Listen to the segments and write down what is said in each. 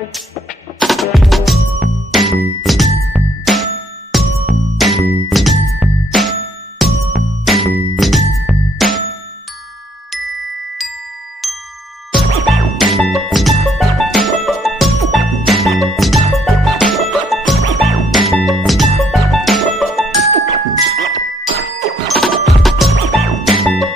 Bye.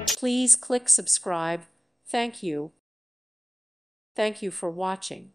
Please click subscribe. Thank you. Thank you for watching.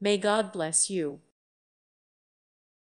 May God bless you.